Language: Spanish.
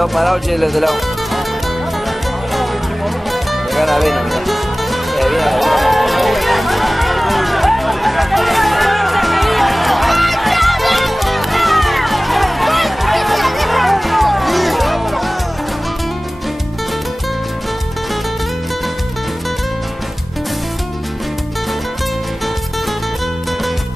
quedamos parados, che, del otro lado. Me gana Veno, mirá. Eh, bien, bien.